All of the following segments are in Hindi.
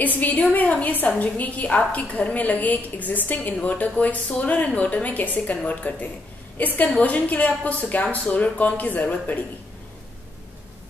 इस वीडियो में हम ये समझेंगे कि आपके घर में लगे एक एग्जिस्टिंग इन्वर्टर को एक सोलर इन्वर्टर में कैसे कन्वर्ट करते हैं। इस कन्वर्जन के लिए आपको सुकैम सोलर कॉन की ज़रूरत पड़ेगी।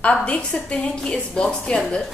आप देख सकते हैं कि इस बॉक्स के अंदर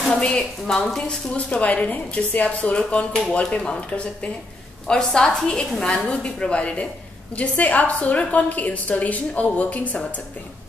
हमें माउंटिंग स्क्रूज प्रोवाइडेड हैं, जिससे आप सोलर कॉन को वॉल पे माउंट कर सकते हैं। और साथ ही एक मैनुअल भी प्रोवाइडेड है, जिससे आप सोलर कॉन की इंस्टॉलेशन और वर्किंग समझ सकते हैं।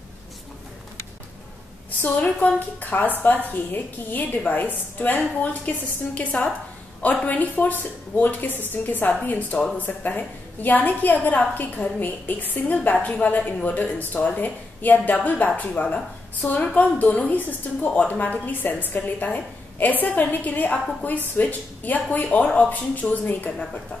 सोलर कॉन की खास बात यह है कि ये डिवाइस 12 वोल्ट के सिस्टम के साथ और 24 वोल्ट के सिस्टम के साथ भी इंस्टॉल हो सकता है। यानी कि अगर आपके घर में एक सिंगल बैटरी वाला इन्वर्टर इंस्टॉल्ड है या डबल बैटरी वाला सोलर कॉन दोनों ही सिस्टम को ऑटोमेटिकली सेंस कर लेता है। ऐसा करने के लिए आपको कोई स्विच या कोई और ऑप्शन चूज़ नहीं करना पड़ता।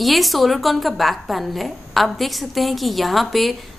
ये सोलर कॉन का बैक पैनल है। आप देख सकते हैं कि यहाँ पे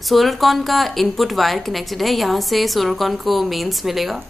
सोलर कॉन का इनपुट वायर कनेक्टेड है, यहाँ से सोलर कॉन को मेंस मिलेगा।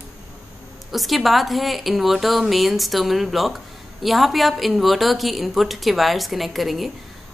उसके बाद है इन्वर्टर मेंस टर्मिनल ब्लॉक यहाँ पे आप इन्वर्टर की इनपुट के वायर्स कनेक्ट करेंगे।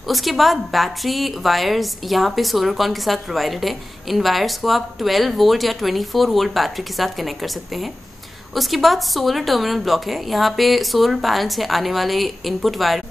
उसके बाद बैटरी वायर्स यहाँ पे सोलर कॉन के साथ प्रोवाइडेड है। इन वायर्स को आप 12 वोल्ट या 24 वोल्ट बैटरी के साथ कनेक्ट कर सकते हैं। उसके बाद सोलर टर्मिनल ब्लॉक है। यहाँ पे सोलर पैनल से आने वाले इनपुट वायर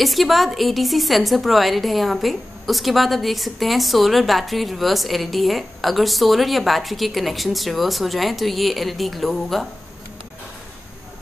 इसके बाद एटीसी सेंसर प्रोवाइडेड है यहाँ पे। उसके बाद आप देख सकते हैं सोलर बैटरी रिवर्स एलईडी है। अगर सोलर या बैटरी के कनेक्शंस रिवर्स हो जाएँ तो ये एलईडी ग्लो होगा।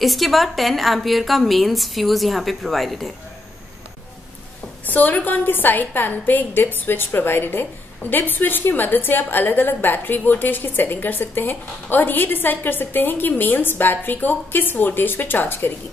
इसके बाद 10 एम्पियर का मेंस फ्यूज यहाँ पे प्रोवाइडेड है। सोलर कॉन के साइड पैनल पे एक डिप स्विच प्रोवाइडेड है। डिप स्विच की मदद से आप अलग अलग बैटरी वोल्टेज की सेटिंग कर सकते हैं और ये डिसाइड कर सकते हैं कि मेन्स बैटरी को किस वोल्टेज पे चार्ज करेगी।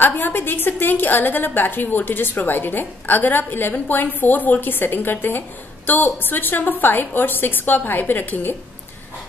आप यहाँ पे देख सकते हैं कि अलग अलग बैटरी वोल्टेजेस प्रोवाइडेड है। अगर आप 11.4 वोल्ट की सेटिंग करते हैं तो स्विच नंबर फाइव और सिक्स को आप हाई पे रखेंगे।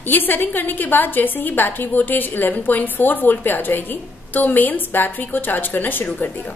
ये सेटिंग करने के बाद जैसे ही बैटरी वोल्टेज 11.4 वोल्ट पे आ जाएगी तो मेन्स बैटरी को चार्ज करना शुरू कर देगा।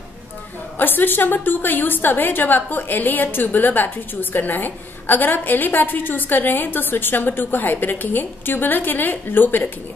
और स्विच नंबर टू का यूज़ तब है जब आपको एलए या ट्यूबुलर बैटरी चूज़ करना है। अगर आप एलए बैटरी चूज़ कर रहे हैं तो स्विच नंबर टू को हाई पे रखेंगे। ट्यूबुलर के लिए लो पे रखेंगे।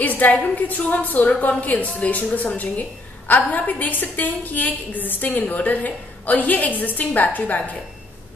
इस डायग्राम के थ्रू हम सोलर कॉन के इंस्टॉलेशन को समझेंगे। आप यहाँ पे देख सकते हैं कि ये एक एग्जिस्टिंग इन्वर्टर है और ये एग्जिस्टिंग बैटरी बैंक है।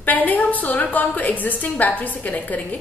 पहले हम सोलर कॉन को एग्जिस्टिंग बैटरी से कनेक्ट करेंगे।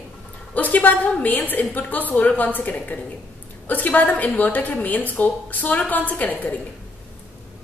उसके बाद हम मेन्स इनपुट को सोलर कॉन से कनेक्ट करेंगे। उसके बाद हम इन्वर्टर के मेन्स को सोलर कॉन से कनेक्ट करेंगे।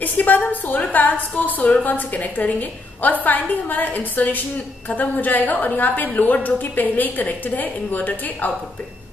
इसके बाद हम सोलर पैनल्स को सोलर कॉन से कनेक्ट करेंगे और फाइनली हमारा इंस्टॉलेशन खत्म हो जाएगा और यहाँ पे लोड जो कि पहले ही कनेक्टेड है इन्वर्टर के आउटपुट पे।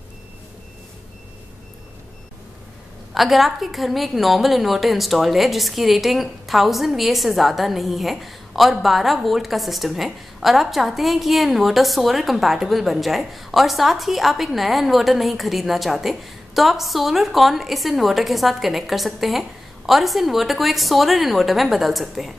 अगर आपके घर में एक नॉर्मल इन्वर्टर इंस्टॉल्ड है, जिसकी रेटिंग 1000 वी से ज़्यादा नहीं है और 12 वोल्ट का सिस्टम है, और आप चाहते हैं कि ये इन्वर्टर सोलर कंपैटिबल बन जाए, और साथ ही आप एक नया इन्वर्टर नहीं खरीदना चाहते तो आप सोलर कॉन इस इन्वर्टर के साथ कनेक्ट कर सकते हैं, और इस इन्वर्टर को एक सोलर इन्वर्टर में बदल सकते हैं।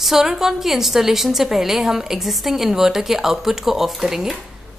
सोलर कॉन की इंस्टॉलेशन से पहले हम एग्जिस्टिंग इन्वर्टर के आउटपुट को ऑफ़ करेंगे,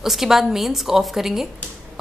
उसके बाद मेंस को ऑफ़ करेंगे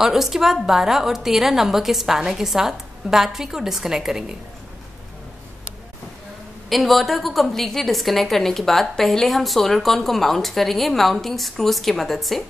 और उसके बाद 12 और 13 नंबर के स्पैनर के साथ बैटरी को डिस्कनेक्ट करेंगे। इन्वर्टर को कम्प्लीटली डिस्कनेक्ट करने के बाद पहले हम सोलर कॉन को माउंट करेंगे माउंटिंग स्क्रूज की मदद से।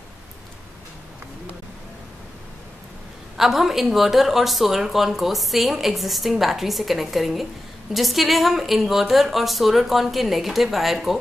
अब हम इन्वर्टर और सोलर कॉन को सेम एग्जिस्टिंग बैटरी से कनेक्ट करेंगे, जिसके लिए हम इन्वर्टर और सोलर कॉन के नेगेटिव वायर को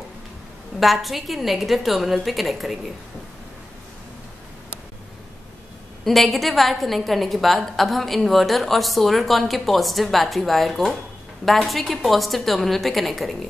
बैटरी के नेगेटिव टर्मिनल पे कनेक्ट करेंगे। नेगेटिव वायर कनेक्ट करने के बाद अब हम इन्वर्टर और सोलर कॉन के पॉजिटिव बैटरी वायर को बैटरी के पॉजिटिव टर्मिनल पे कनेक्ट करेंगे।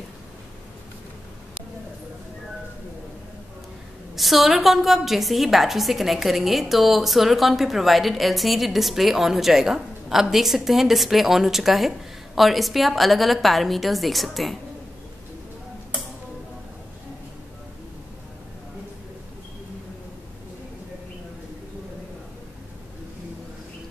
सोलर कॉन को आप जैसे ही बैटरी से कनेक्ट करेंगे तो सोलर कॉन पे प्रोवाइडेड एलसीडी डिस्प्ले ऑन हो जाएगा। आप देख सकते हैं डिस्प्ले ऑन हो चुका है और इस पर आप अलग अलग पैरामीटर्स देख सकते हैं।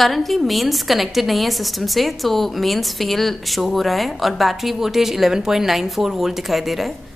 करंटली मेंस कनेक्टेड नहीं है सिस्टम से तो मेंस फेल शो हो रहा है और बैटरी वोल्टेज 11.94 वोल्ट दिखाई दे रहा है।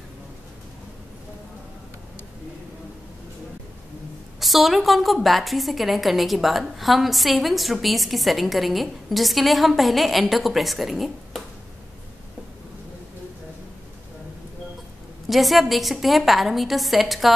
सोलर कॉन को बैटरी से कनेक्ट करने के बाद हम सेविंग्स रुपीस की सेटिंग करेंगे, जिसके लिए हम पहले एंटर को प्रेस करेंगे। जैसे आप देख सकते हैं पैरामीटर सेट का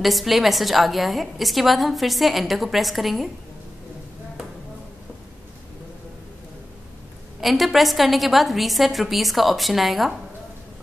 डिस्प्ले मैसेज आ गया है। इसके बाद हम फिर से एंटर को प्रेस करेंगे। एंटर प्रेस करने के बाद रीसेट रुपीज़ का ऑप्शन आएगा।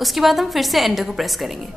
उसके बाद हम फिर से एंटर को प्रेस करेंगे।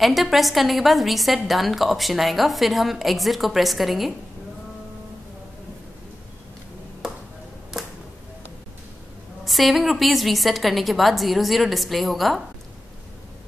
एंटर प्रेस करने के बाद रीसेट डन का ऑप्शन आएगा। फिर हम एग्जिट को प्रेस करेंगे। सेविंग रुपीज़ रीसेट करने के बाद ज़ीरो ज़ीरो डिस्प्ले होगा,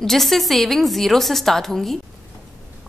जिससे सेविंग ज़ीरो से स्टार्ट होंगी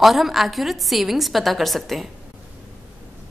और हम एक्यूरेट सेविंग्स पता कर सकते हैं।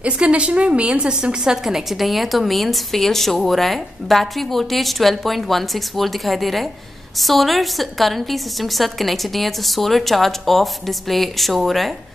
इस कंडीशन में मेन सिस्टम के साथ कनेक्टेड नहीं है तो मेन्स फेल शो हो रहा है। बैटरी वोल्टेज 12.16 वोल्ट दिखाई दे रहा है। सोलर करंटली सिस्टम के साथ कनेक्टेड नहीं है तो solar charge off display show हो रहा है।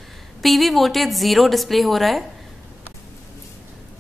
पीवी वोल्टेज ज़ीरो डिस्प्ले हो रहा है।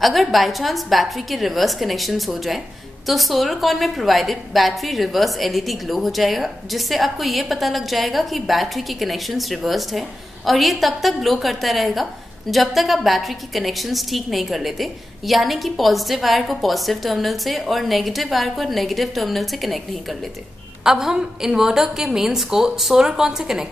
अगर बाय चांस बैटरी के रिवर्स कनेक्शन हो जाए तो सोलर कॉन में provided battery reverse LED glow हो जाएगा, जिससे आपको ये पता लग जाएगा कि बैटरी के कनेक्शंस रिवर्स्ड है, और ये तब तक ग्लो करता रहेगा जब तक आप बैटरी की कनेक्शंस ठीक नहीं कर लेते, यानी कि पॉजिटिव वायर को पॉजिटिव टर्मिनल से और नेगेटिव वायर को नेगेटिव टर्मिनल से कनेक्ट नहीं कर लेते। अब हम इन्वर्टर के मेन्स को सोलर कॉन से कनेक्ट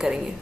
करेंगे।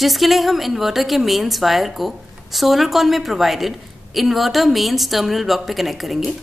जिसके लिए हम इन्वर्टर के मेन्स वायर को सोलर कॉन में provided inverter mains terminal block पे कनेक्ट करेंगे।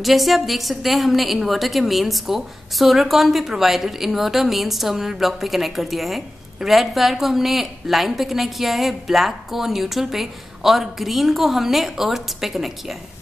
जैसे आप देख सकते हैं, हमने इन्वर्टर के मेन्स को सोलर कॉन पे provided inverter mains terminal block पे कनेक्ट कर दिया है। रेड वायर को हमने लाइन पे कनेक्ट किया है ब्लैक को न्यूट्रल पे और ग्रीन को हमने अर्थ पे कनेक्ट किया है।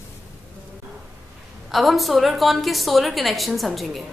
अब हम सोलर कॉन के सोलर कनेक्शन समझेंगे।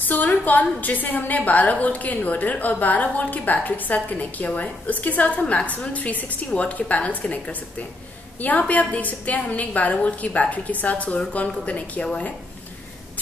सोलर कॉन जिसे हमने 12 वोल्ट के इन्वर्टर और 12 वोल्ट की बैटरी के साथ कनेक्ट किया हुआ है, उसके साथ हम मैक्सिमम 360 वॉट के पैनल्स कनेक्ट कर सकते हैं। यहाँ पे आप देख सकते हैं हमने एक 12 वोल्ट की बैटरी के साथ सोलर कॉन को कनेक्ट किया हुआ है।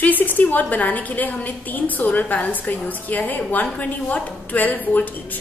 360 वॉट बनाने के लिए हमने तीन सोलर पैनल्स का यूज़ किया है 120 वॉट 12 वोल्ट ईच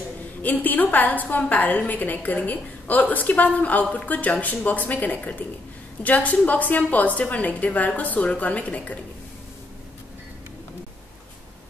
इन तीनों पैनल्स को हम पैरल में कनेक्ट करेंगे और उसके बाद हम आउटपुट को जंक्शन बॉक्स में कनेक्ट कर देंगे। जंक्शन बॉक्स से हम पॉजिटिव और नेगेटिव वायर को सोलर कॉन में कनेक्ट करेंगे।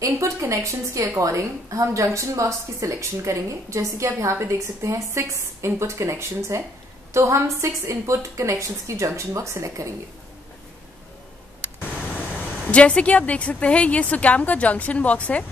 इनपुट कनेक्शन के अकॉर्डिंग हम जंक्शन बॉक्स की सिलेक्शन करेंगे। जैसे कि आप यहाँ पे देख सकते हैं सिक्स इनपुट कनेक्शन है। तो हम सिक्स इनपुट कनेक्शन की जंक्शन बॉक्स सिलेक्ट करेंगे। जैसे कि आप देख सकते हैं, ये सुकैम का जंक्शन बॉक्स है।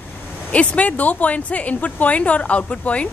इसमें दो पॉइंट है इनपुट पॉइंट और आउटपुट पॉइंट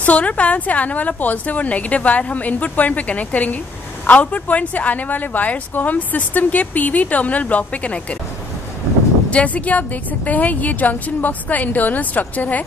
सोलर पैनल से आने वाला पॉजिटिव और नेगेटिव वायर हम इनपुट पॉइंट पे कनेक्ट करेंगे। आउटपुट पॉइंट से आने वाले वायर्स को हम सिस्टम के पीवी टर्मिनल ब्लॉक पे कनेक्ट करेंगे। जैसे कि आप देख सकते हैं, ये जंक्शन बॉक्स का इंटरनल स्ट्रक्चर है।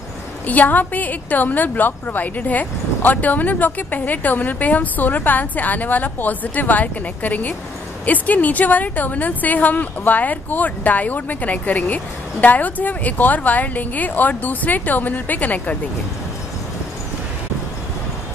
यहाँ पे एक टर्मिनल ब्लॉक प्रोवाइडेड है और टर्मिनल ब्लॉक के पहले टर्मिनल पे हम सोलर पैनल से आने वाला पॉजिटिव वायर कनेक्ट करेंगे। इसके नीचे वाले टर्मिनल से हम वायर को डायोड में कनेक्ट करेंगे। डायोड से हम एक और वायर लेंगे और दूसरे टर्मिनल पे कनेक्ट कर देंगे।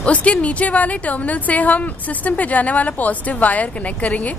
उसके नीचे वाले टर्मिनल से हम सिस्टम पे जाने वाला पॉजिटिव वायर कनेक्ट करेंगे।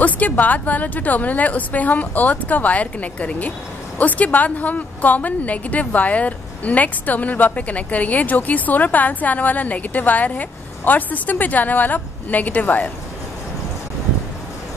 उसके बाद वाला जो टर्मिनल है, उस पर हम अर्थ का वायर कनेक्ट करेंगे। उसके बाद हम common negative wire next terminal पे कनेक्ट करेंगे, जो कि सोलर पैनल से आने वाला नेगेटिव वायर है और सिस्टम पे जाने वाला नेगेटिव वायर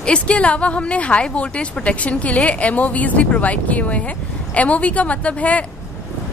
इसके अलावा हमने हाई वोल्टेज प्रोटेक्शन के लिए एमओवीज भी प्रोवाइड किए हुए हैं। एमओवी का मतलब है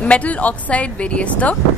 मेटल ऑक्साइड वेरिएस्टर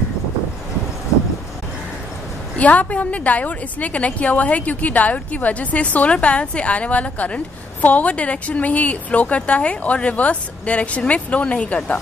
यहाँ पे हमने डायोड इसलिए कनेक्ट किया हुआ है क्योंकि डायोड की वजह से सोलर पैनल से आने वाला करंट फॉरवर्ड डायरेक्शन में ही फ्लो करता है और रिवर्स डायरेक्शन में फ्लो नहीं करता।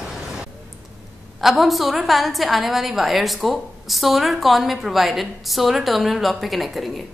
अब हम सोलर पैनल से आने वाली वायर्स को सोलर कॉन में प्रोवाइडेड सोलर टर्मिनल ब्लॉक पे कनेक्ट करेंगे।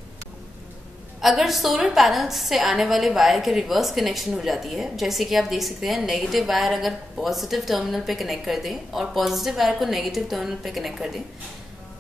अगर सोलर पैनल से आने वाले वायर के रिवर्स कनेक्शन हो जाती है, जैसे कि आप देख सकते हैं नेगेटिव वायर अगर पॉजिटिव टर्मिनल पे कनेक्ट कर दें और पॉजिटिव वायर को नेगेटिव टर्मिनल पे कनेक्ट कर दें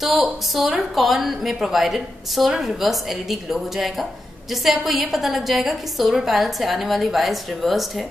तो सोलर कॉन में provided solar reverse LED glow हो जाएगा, जिससे आपको ये पता लग जाएगा कि सोलर पैनल से आने वाली वायर्स रिवर्स्ड है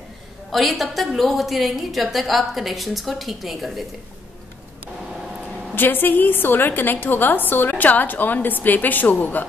और ये तब तक ग्लो होती रहेंगी जब तक आप कनेक्शन को ठीक नहीं कर लेते। जैसे ही सोलर कनेक्ट होगा सोलर चार्ज ऑन डिस्प्ले पे शो होगा।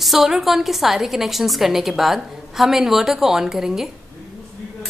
सोलर कॉन के सारे कनेक्शंस करने के बाद, हम इन्वर्टर को ऑन करेंगे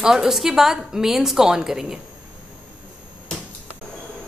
और उसके बाद मेंस को ऑन करेंगे।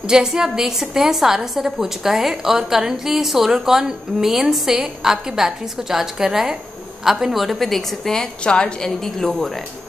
जैसे आप देख सकते हैं, सारा सेटअप हो चुका है और करंटली सोलर कॉन मेन से आपके बैटरीज को चार्ज कर रहा है। आप इन्वर्टर पे देख सकते हैं चार्ज एलईडी ग्लो हो रहा है।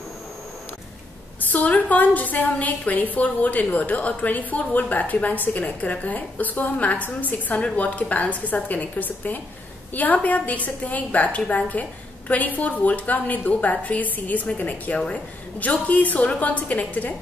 सोलर कॉन जिसे हमने एक 24 वोल्ट इन्वर्टर और 24 वोल्ट बैटरी बैंक से कनेक्ट कर रखा है, उसको हम मैक्सिमम 600 वॉट के पैनल्स के साथ कनेक्ट कर सकते हैं। यहाँ पे आप देख सकते हैं एक बैटरी बैंक है। 24 वोल्ट का हमने दो बैटरी सीरीज़ में कनेक्ट किया हुआ है, जो कि सोलर कॉन से कनेक्टेड है।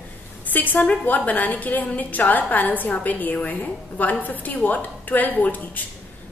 600 वॉट बनाने के लिए हमने चार पैनल्स यहाँ पे लिए हुए हैं। 150 वॉट 12 वोल्ट ईच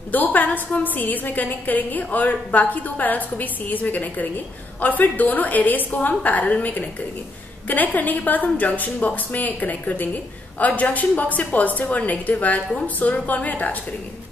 दो पैनल्स को हम सीरीज़ में कनेक्ट करेंगे और बाकी दो पैनल्स को भी सीरीज़ में कनेक्ट करेंगे और फिर दोनों एरेज को हम पैरल में कनेक्ट करेंगे। कनेक्ट करने के बाद हम जंक्शन बॉक्स में कनेक्ट कर देंगे और जंक्शन बॉक्स से पॉजिटिव और नेगेटिव वायर को हम सोलर कॉन में अटैच करेंगे।